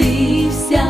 Народився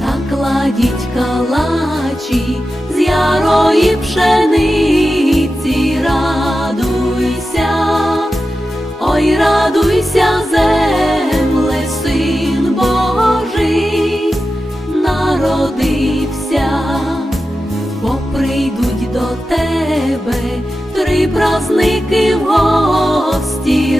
та кладіть калачі з ярої пшениці, радуйся, ой, радуйся, земле, син Божий народився, бо прийдуть до тебе три праздники в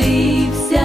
народився.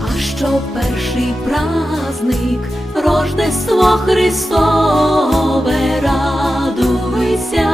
А що перший праздник, Рождество Христове, радуйся,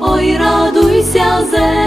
ой, радуйся, земле,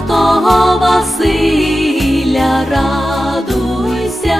святого Василя, радуйся.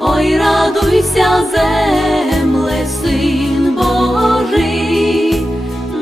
Ой, радуйся, земле, син Божий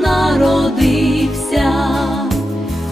народився,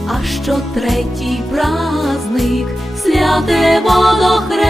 а що третій праздник, святе водохрестя,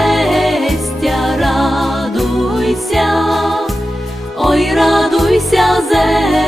радуйся, ой, радуйся, земле.